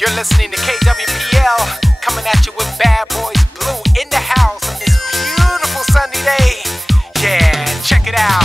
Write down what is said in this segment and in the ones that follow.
You're listening to KWPL, coming at you with Bad Boys Blue in the house on this beautiful sunny day. Yeah, check it out.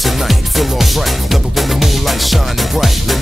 Tonight. Feel alright. The moonlight shining bright.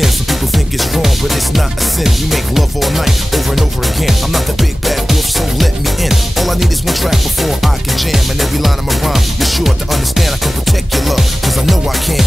skin. Some people think it's wrong, but it's not a sin. We make love all night, over and over again. I'm not the big bad wolf, so let me in. All I need is one track before I can jam. And every line of my rhyme, you're sure to understand I can protect your love, cause I know I can.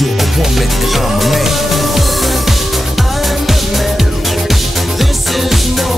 You're a woman and I'm a man. I'm a man. This is no.